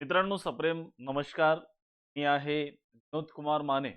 मित्रांनो सप्रेम नमस्कार. मी आहे विनोद कुमार माने.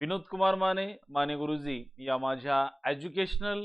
विनोद कुमार माने माने गुरुजी या माझ्या एज्युकेशनल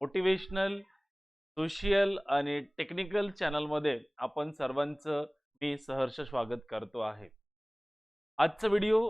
मोटिवेशनल सोशियल आणि टेक्निकल चॅनलमध्ये आपण सर्वांचं मी सहर्ष स्वागत करतो आहे. आजचा video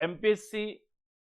M P S C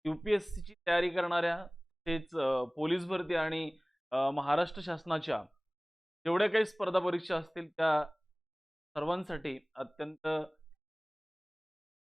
U P S सीची तयारी करणाऱ्या तेच पोलीस भरती आणि महाराष्ट्र शासनाच्या जेवढ्या काही स्पर्धा परीक्षा असतील त्या सर्वांसाठी अत्यंत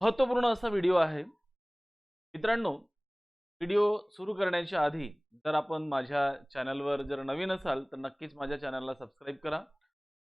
महत्त्वपूर्ण असा व्हिडिओ आहे. मित्रांनो व्हिडिओ सुरू करण्याच्या आधी जर आपण माझ्या चॅनलवर जर नवीन असाल तर नक्कीच माझ्या चॅनलला सबस्क्राईब करा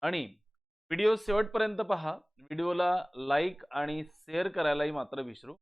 आणि व्हिडिओ शेवटपर्यंत पहा. व्हिडिओला लाईक आणि शेअर करायलाही मात्र विसरू.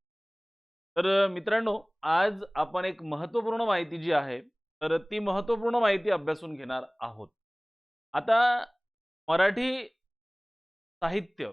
तर मित्रांनो आज आपण एक महत्त्वपूर्ण माहिती जी आहे तर ती महत्त्वपूर्ण माहिती अभ्यासून घेणार आहोत. आता मराठी साहित्य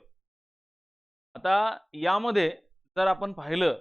आता यामध्ये जर आपण पाहिलं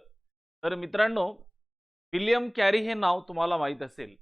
तर मित्रांनो विलियम कॅरी हे नाव तुम्हाला माहीत असेल.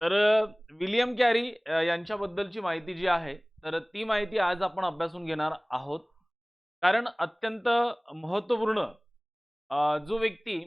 तर विलियम कॅरी यांच्याबद्दलची माहिती जी आहे तर ती माहिती आज आपण अभ्यासून घेणार आहोत. कारण अत्यंत महत्त्वपूर्ण जो व्यक्ती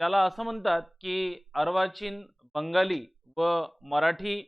त्याला असं म्हणतात की अर्वाचीन बंगाली व मराठी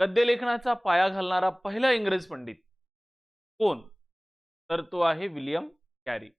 गद्यलेखनाचा पाया घालणारा पहिला इंग्रज पंडित कोण? तर तो आहे विलियम कॅरी.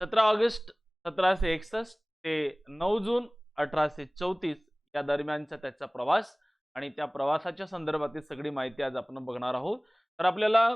सतरा ऑगस्ट सतराशे एकसष्ट ते नऊ जून अठराशे चौतीस या दरम्यानचा त्याचा प्रवास आणि त्या प्रवासाच्या संदर्भातील सगळी माहिती आज आपण बघणार आहोत. तर आपल्याला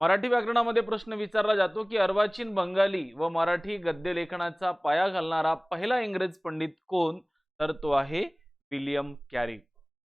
मराठी व्याकरणामध्ये प्रश्न विचारला जातो की अर्वाचीन बंगाली व मराठी गद्यलेखनाचा पाया घालणारा पहिला इंग्रज पंडित कोण? तर तो आहे विलियम कॅरी.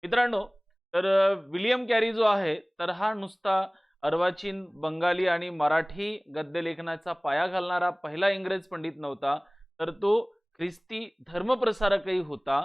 मित्रांनो तर विलियम कॅरी जो आहे तर हा नुसता अर्वाचीन बंगाली आणि मराठी गद्यलेखनाचा पाया घालणारा पहिला इंग्रज पंडित नव्हता तर तो ख्रिस्ती धर्मप्रसारकही होता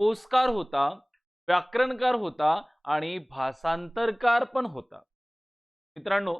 पोस्कार होता व्याकरणकार होता आणि भाषांतरकार पण होता. मित्रांनो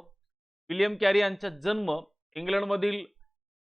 विलियम कॅरी यांचा जन्म इंग्लंडमधील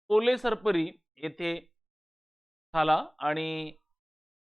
पोले सरपरी येथे झाला आणि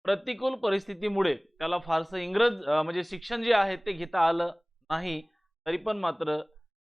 प्रतिकूल परिस्थितीमुळे त्याला फारसं इंग्रज म्हणजे शिक्षण जे आहे ते घेता आलं नाही. तरी पण मात्र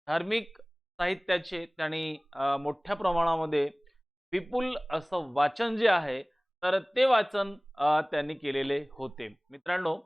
धार्मिक साहित्याचे त्यांनी मोठ्या प्रमाणामध्ये विपुल असं वाचन जे आहे तर ते वाचन त्यांनी केलेले होते. मित्रांनो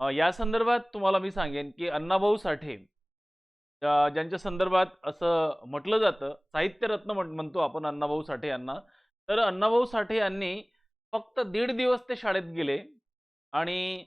या संदर्भात तुम्हाला मी सांगेन की अण्णाभाऊ साठे ज्यांच्या संदर्भात असं म्हटलं जातं साहित्यरत्न म्हण- म्हणतो आपण अण्णाभाऊ साठे यांना तर अण्णाभाऊ साठे यांनी फक्त दीड दिवस ते शाळेत गेले आणि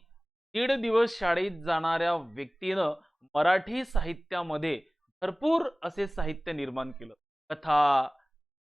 दीड दिवस शाळेत जाणाऱ्या व्यक्तीनं मराठी साहित्यामध्ये भरपूर असे साहित्य निर्माण केलं. कथा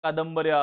कादंबऱ्या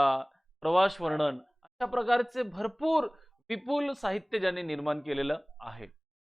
प्रवास वर्णन अशा प्रकारचे भरपूर विपुल साहित्य ज्यांनी निर्माण केलेलं आहे.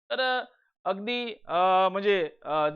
तर अगदी म्हणजे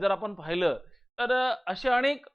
जर आपण पाहिलं तर असे अनेक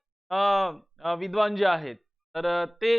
विद्वान जे आहेत तर ते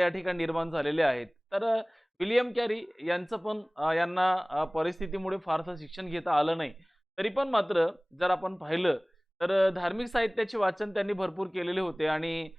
या ठिकाणी निर्माण झालेले आहेत. तर विलियम कॅरी यांचं पण यांना परिस्थितीमुळे फारसं शिक्षण घेता आलं नाही. तरी पण मात्र जर आपण पाहिलं तर धार्मिक साहित्याचे वाचन त्यांनी भरपूर केलेले होते आणि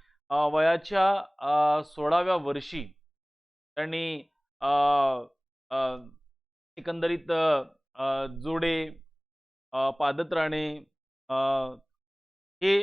वयाच्या सोळाव्या वर्षी त्यांनी एकंदरीत जोडे पादत्राणे हे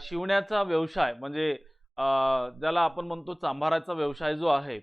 शिवण्याचा व्यवसाय म्हणजे ज्याला आपण म्हणतो चांभाराचा व्यवसाय जो आहे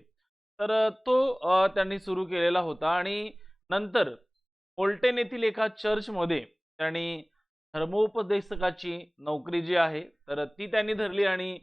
तर तो त्यांनी सुरू केलेला होता आणि नंतर पोल्टेन येथील एका चर्चमध्ये त्यांनी धर्मोपदेशकाची नोकरी जी आहे तर ती त्यांनी धरली आणि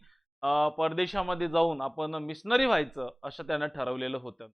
परदेशामध्ये जाऊन आपण मिशनरी व्हायचं असं त्यांना ठरवलेलं होतं.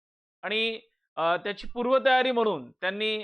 आणि त्याची पूर्वतयारी म्हणून त्यांनी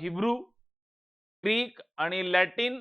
हिब्रू ग्रीक आणि लॅटिन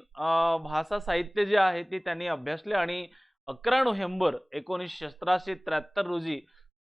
भाषा साहित्य जे आहे ते त्यांनी अभ्यासले आणि अकरा नोव्हेंबर एकोणीसशे सतराशे त्र्याहत्तर रोजी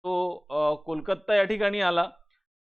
तो कोलकाता या ठिकाणी आला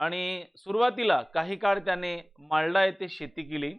आणि सुरुवातीला काही काळ त्याने मालडा येथे शेती केली.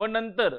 पण नंतर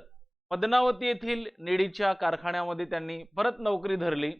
मदनावती येथील निडीच्या कारखान्यामध्ये त्यांनी परत नोकरी धरली.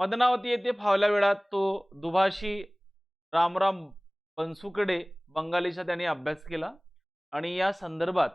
मदनावती येथे फावल्या वेळात तो दुभाषी रामराम बनसुकडे बंगालीचा त्यांनी अभ्यास केला आणि या संदर्भात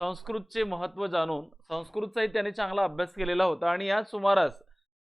संस्कृतचे महत्त्व जाणून संस्कृतचाही त्याने चांगला अभ्यास केलेला होता आणि या सुमारास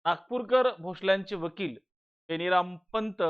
नागपूरकर भोसल्यांचे वकील बेनीराम पंत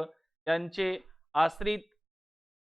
यांचे आश्रित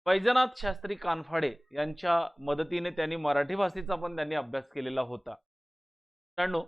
वैजनाथ शास्त्री कानफाडे यांच्या मदतीने त्यांनी मराठी भाषेचा पण त्यांनी अभ्यास केलेला होता. मित्रांनो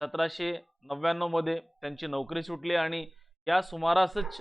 सतराशे नव्याण्णवमध्ये त्यांची नोकरी सुटली आणि या सुमारासच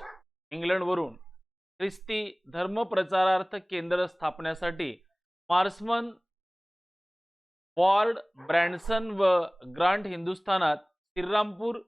इंग्लंडवरून ख्रिस्ती धर्म प्रचारार्थ केंद्र स्थापण्यासाठी मार्समन वॉर्ड ब्रँडसन व ग्रांट हिंदुस्थानात श्रीरामपूर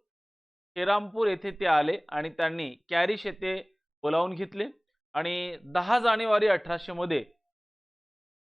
श्रीरामपूर येथे ते आले आणि त्यांनी कॅरिश येथे बोलावून घेतले. आणि दहा जानेवारी अठराशे मध्ये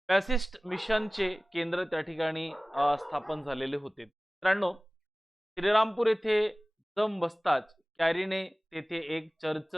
पॅसिस्ट मिशनचे केंद्र त्या ठिकाणी स्थापन झालेले होते. मित्रांनो श्रीरामपूर येथे जम बसताच कॅरीने तेथे एक चर्च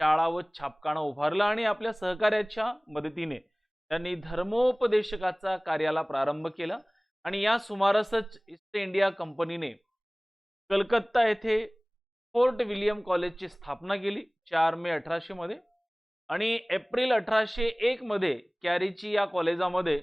शाळा व छापखाना उभारला आणि आपल्या सहकार्याच्या मदतीने त्यांनी धर्मोपदेशकाचा कार्याला प्रारंभ केला. आणि या सुमारासच ईस्ट इंडिया कंपनीने कलकत्ता येथे फोर्ट विलियम कॉलेजची स्थापना केली चार मे अठराशे मध्ये. आणि एप्रिल अठराशे एक मध्ये कॅरीची या कॉलेजामध्ये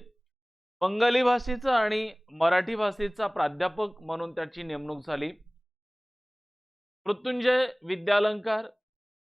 बंगाली भाषेचा आणि मराठी भाषेचा प्राध्यापक म्हणून त्याची नेमणूक झाली. मृत्युंजय विद्यालंकार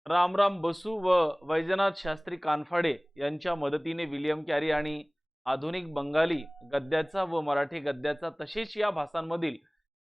रामराम बसू व वैजनाथ शास्त्री कानफाडे यांच्या मदतीने विलियम कॅरी आणि आधुनिक बंगाली गद्याचा व मराठी गद्याचा तसेच या भाषांमधील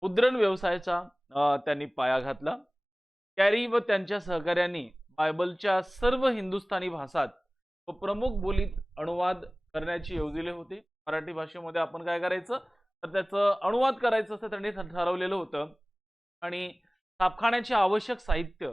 मुद्रण व्यवसायाचा त्यांनी पाया घातला. कॅरी व त्यांच्या सहकाऱ्यांनी बायबलच्या सर्व हिंदुस्थानी भाषात व प्रमुख बोलीत अनुवाद करण्याचे योजिले होते. मराठी भाषेमध्ये आपण काय करायचं? तर त्याचं अनुवाद करायचं असं त्यांनी ठरवलेलं होतं. आणि छापखान्याचे आवश्यक साहित्य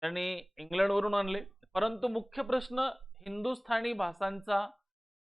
त्यांनी इंग्लंडवरून आणले. परंतु मुख्य प्रश्न हिंदुस्थानी भाषांचा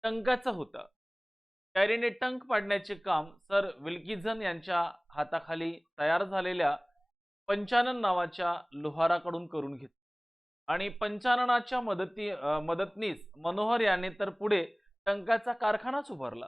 टंकाचा होता. कॅरीने टंक पाडण्याचे काम सर विल्किझन यांच्या हाताखाली तयार झालेल्या पंचानन नावाच्या लोहाराकडून करून घेतले आणि पंचाननाच्या मदती मदतनीस मनोहर याने तर पुढे टंकाचा कारखानाच उभारला.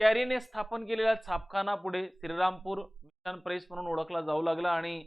कॅरीने स्थापन केलेला छापखाना पुढे श्रीरामपूर मिशन प्रेस म्हणून ओळखला जाऊ लागला आणि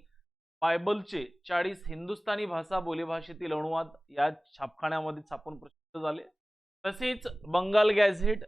बायबलचे चाळीस हिंदुस्थानी भाषा बोलीभाषेतील अनुवाद या छापखान्यामध्ये छापून प्रसिद्ध झाले. तसेच बंगाल गॅझेट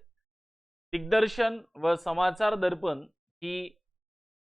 दिग्दर्शन व समाचार दर्पण ही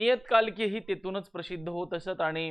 नियतकालिकेही तेथूनच प्रसिद्ध होत असत आणि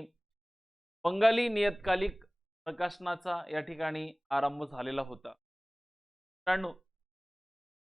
बंगाली नियतकालिक प्रकाशनाचा या ठिकाणी आरंभ झालेला होता. मित्रांनो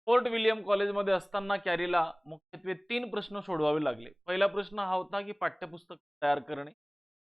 फोर्ट विलियम कॉलेजमध्ये असताना कॅरीला मुख्यत्वे तीन प्रश्न सोडवावे लागले. पहिला प्रश्न हा होता की पाठ्यपुस्तक तयार करणे.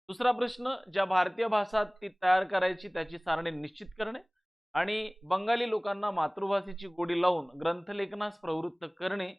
दुसरा प्रश्न ज्या भारतीय भाषात ती तयार करायची त्याची सारणी निश्चित करणे. आणि बंगाली लोकांना मातृभाषेची गोडी लावून ग्रंथलेखनास प्रवृत्त करणे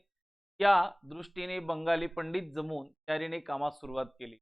या दृष्टीने बंगाली पंडित जमवून त्यारीने कामास सुरुवात केली.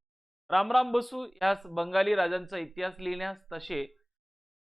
रामराम बसू ह्यास बंगाली राजांचा इतिहास लिहिण्यास तसे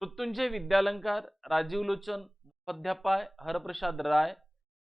मृत्युंजय विद्यालंकार राजीव लोचन मुखोपाध्याय हरप्रसाद राय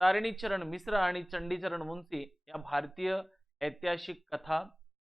तारिणीचरण मिश्र आणि चंडीचरण मुंशी या भारतीय ऐतिहासिक कथा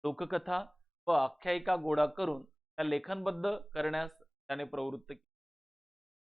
लोककथा व आख्यायिका गोळा करून त्या लेखनबद्ध करण्यास त्याने प्रवृत्त केली.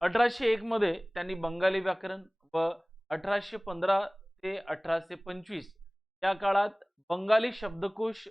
अठराशे एक मध्ये त्यांनी बंगाली व्याकरण व अठराशे पंधरा ते अठराशे पंचवीस या काळात बंगाली शब्दकोश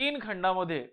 तीन खंडामध्ये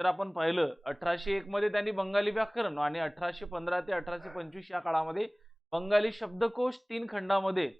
तर आपण पाहिलं अठराशे एक मध्ये त्यांनी बंगाली व्याकरण आणि अठराशे पंधरा ते अठराशे पंचवीस या काळामध्ये बंगाली शब्दकोश तीन खंडामध्ये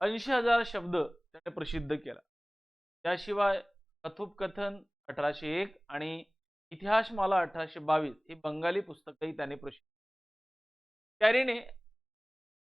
ऐंशी हजार शब्द त्याने प्रसिद्ध केला. त्याशिवाय कथोपकथन अठराशे एक आणि इतिहासमाला अठराशे बावीस ही बंगाली पुस्तकही त्याने प्रसिद्ध कॅरीने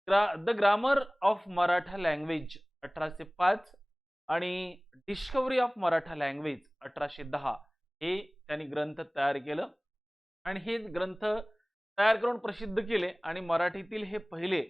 ग्रा the grammar of Maratha language अठराशे पाच आणि डिस्कवरी ऑफ मराठा लँग्वेज अठराशे दहा हे त्यांनी ग्रंथ तयार केलं. आणि हे ग्रंथ तयार करून प्रसिद्ध केले आणि मराठीतील हे पहिले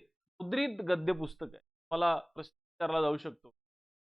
मुद्रित गद्य पुस्तक आहे. मला प्रश्न विचारला जाऊ शकतो.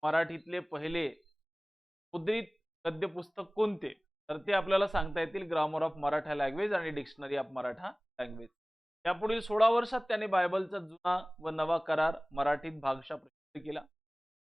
मराठीतले पहिले मुद्रित गद्य पुस्तक कोणते? तर ते आपल्याला सांगता येतील ग्रामर ऑफ मराठा लँग्वेज आणि डिक्शनरी ऑफ मराठा लँग्वेज. यापुढील सोळा वर्षात त्याने बायबलचा जुना व नवा करार मराठीत भागशा प्रसिद्ध केला.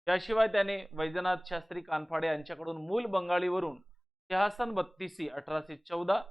त्याशिवाय त्याने वैजनाथ शास्त्री कानफाडे यांच्याकडून मूल बंगालीवरून सिंहासन बत्तीसी अठराशे चौदा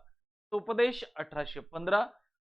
उपदेश अठराशे पंधरा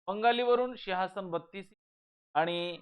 बंगालीवरून सिंहासन बत्तीसी आणि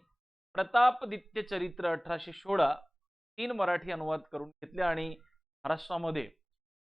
प्रतापदित्य चरित्र अठराशे सोळा तीन मराठी अनुवाद करून घेतले आणि महाराष्ट्रामध्ये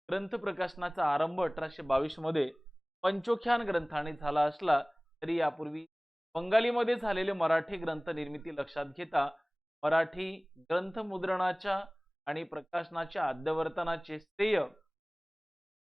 ग्रंथ प्रकाशनाचा आरंभ अठराशे बावीसमध्ये पंचोख्यान ग्रंथाने झाला असला तरी यापूर्वी बंगालीमध्ये झालेले मराठी ग्रंथ निर्मिती लक्षात घेता मराठी ग्रंथ मुद्रणाच्या आणि प्रकाशनाच्या अद्यवर्तनाचे श्रेय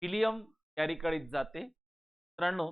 विलियम कॅरीकडे जाते. मित्रांनो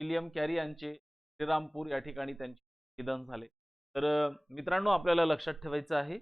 विलियम कॅरी यांचे श्रीरामपूर या ठिकाणी त्यांचे निधन झाले. तर मित्रांनो आपल्याला लक्षात ठेवायचं आहे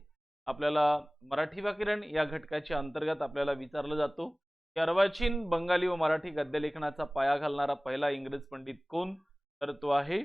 आपल्याला मराठी व्याकरण या घटकाच्या अंतर्गत आपल्याला विचारलं जातो की अर्वाचीन बंगाली व मराठी गद्यलेखनाचा पाया घालणारा पहिला इंग्रज पंडित कोण? तर तो आहे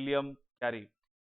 विलियम कॅरी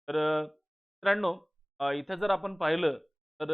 तर मित्रांनो इथं जर आपण पाहिलं तर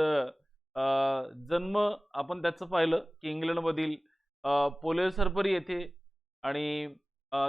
जन्म आपण त्याचं पाहिलं की इंग्लंडमधील पोलेसरपरी येथे आणि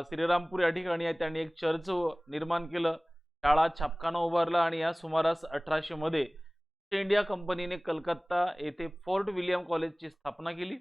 श्रीरामपूर या ठिकाणी आहे त्यांनी एक चर्च निर्माण केलं. शाळा छापखाना उभारला आणि या सुमारास अठराशे मध्ये ईस्ट इंडिया कंपनीने कलकत्ता येथे फोर्ट विलियम कॉलेजची स्थापना केली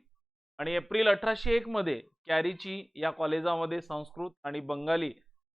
आणि एप्रिल अठराशे एक मध्ये कॅरीची या कॉलेजामध्ये संस्कृत आणि बंगाली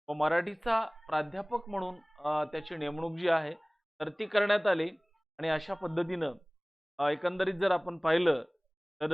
व मराठीचा प्राध्यापक म्हणून त्याची नेमणूक जी आहे तर ती करण्यात आली. आणि अशा पद्धतीनं एकंदरीत जर आपण पाहिलं तर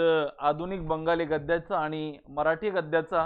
आधुनिक बंगाली गद्याचा आणि मराठी गद्याचा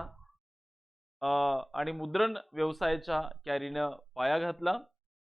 आणि मुद्रण व्यवसायाच्या कॅरीनं पाया घातला.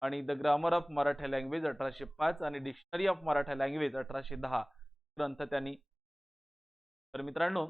आणि the grammar of Maratha language अठराशे पाच आणि डिक्शनरी ऑफ मराठा लँग्वेज अठराशे दहा ग्रंथ त्यांनी तर मित्रांनो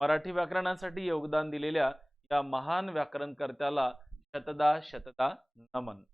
मराठी व्याकरणासाठी योगदान दिलेल्या या महान व्याकरणकर्त्याला शतदा शतदा नमन।